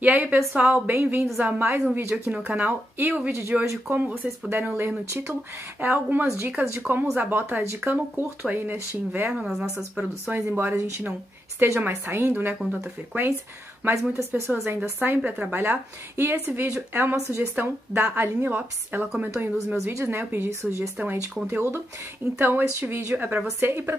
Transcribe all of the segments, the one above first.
E aí pessoal, bem-vindos a mais um vídeo aqui no canal. E o vídeo de hoje, como vocês puderam ler no título, é algumas dicas de como usar bota de cano curto aí neste inverno nas nossas produções, embora a gente não esteja mais saindo né, com tanta frequência, mas muitas pessoas ainda saem para trabalhar. E esse vídeo é uma sugestão da Aline Lopes, ela comentou em um dos meus vídeos, né, eu pedi sugestão aí de conteúdo, então este vídeo é para você e para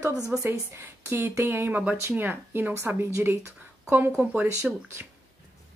todos vocês que têm aí uma botinha e não sabem direito como compor este look.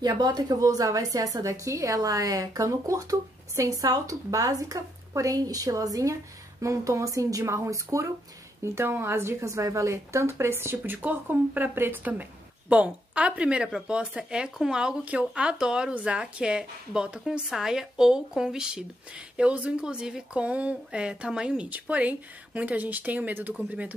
E a bota que eu vou usar vai ser essa daqui, ela é cano curto, sem salto, básica, porém estilosinha, num tom assim de marrom escuro. Então as dicas vai valer tanto para esse tipo de cor como para preto também. Bom, a primeira proposta é com algo que eu adoro usar, que é bota com saia ou com vestido. Eu uso inclusive com é, tamanho midi, porém, muita gente tem o medo do comprimento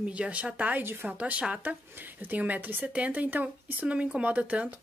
midi achatar e de fato achata. Eu tenho 1,70m, então isso não me incomoda tanto.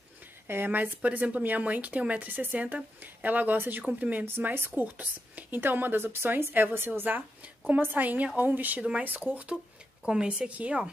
É, mas, por exemplo, minha mãe, que tem 1,60m, ela gosta de comprimentos mais curtos. Então, uma das opções é você usar com uma sainha ou um vestido mais curto, como esse aqui, ó.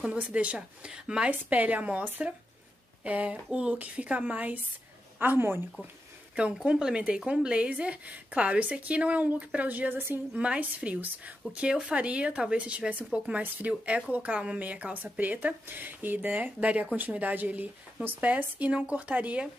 Quando você deixa mais pele à mostra, é, o look fica mais harmônico. Então, complementei com blazer. Claro, esse aqui não é um look para os dias, assim, mais frios. O que eu faria, talvez se tivesse um pouco mais frio, é colocar uma meia calça preta. E, né, daria continuidade ali nos pés e não cortaria.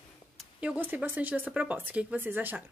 E eu gostei bastante dessa proposta. O que, que vocês acharam?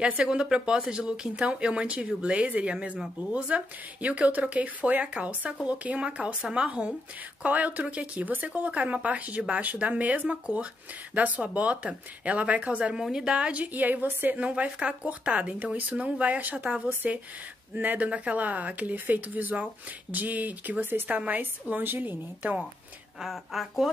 E a segunda proposta de look, então, eu mantive o blazer e a mesma blusa. E o que eu troquei foi a calça. Coloquei uma calça marrom. Qual é o truque aqui? Você colocar uma parte de baixo da mesma cor da sua bota, ela vai causar uma unidade e aí você não vai ficar cortada. Então, isso não vai achatar você né, dando aquela, aquele efeito visual de que você está mais longilínea. Então, ó, a, a cor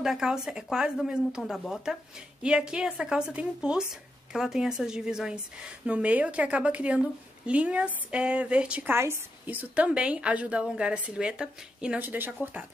da calça é quase do mesmo tom da bota. E aqui essa calça tem um plus que ela tem essas divisões no meio que acaba criando linhas é, verticais. Isso também ajuda a alongar a silhueta e não te deixar cortada.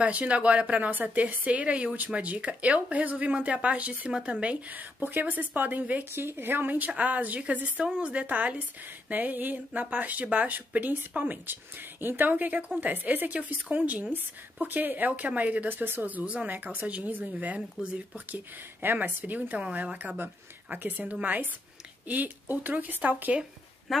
Partindo agora para nossa terceira e última dica, eu resolvi manter a parte de cima também, porque vocês podem ver que realmente as dicas estão nos detalhes, né, e na parte de baixo principalmente. Então, o que que acontece? Esse aqui eu fiz com jeans, porque é o que a maioria das pessoas usam, né, calça jeans no inverno, inclusive porque é mais frio, então ela acaba aquecendo mais. E o truque está o quê? Na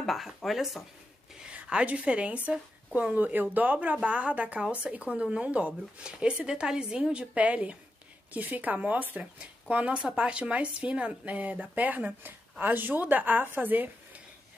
barra, olha só. A diferença quando eu dobro a barra da calça e quando eu não dobro. Esse detalhezinho de pele que fica à mostra, com a nossa parte mais fina é, da perna, ajuda a fazer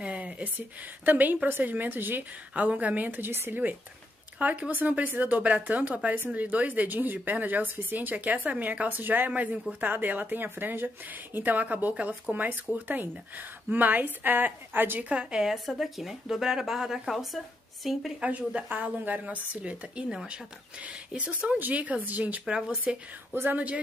é, esse também procedimento de alongamento de silhueta. Claro que você não precisa dobrar tanto, aparecendo ali dois dedinhos de perna já é o suficiente, é que essa minha calça já é mais encurtada e ela tem a franja, então acabou que ela ficou mais curta ainda. Mas a, a dica é essa daqui, né? Dobrar a barra da calça sempre ajuda a alongar a nossa silhueta e não achatar. Isso são dicas, gente, pra você usar no dia a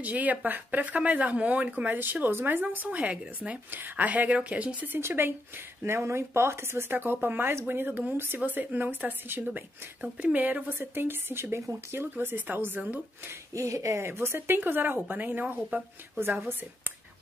dia, pra ficar mais harmônico, mais estiloso, mas não são regras, né? A regra é o quê? A gente se sentir bem, né? Não importa se você tá com a roupa mais bonita do mundo se você não está se sentindo bem. Então, primeiro, você tem que se sentir bem com aquilo que você está usando e é, você tem que usar a roupa, né? E não a roupa usar você.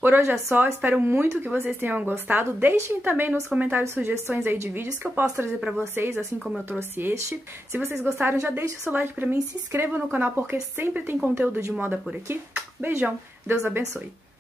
Por hoje é só, espero muito que vocês tenham gostado. Deixem também nos comentários sugestões aí de vídeos que eu posso trazer pra vocês, assim como eu trouxe este. Se vocês gostaram, já deixe o seu like pra mim, se inscreva no canal porque sempre tem conteúdo de moda por aqui. Beijão, Deus abençoe!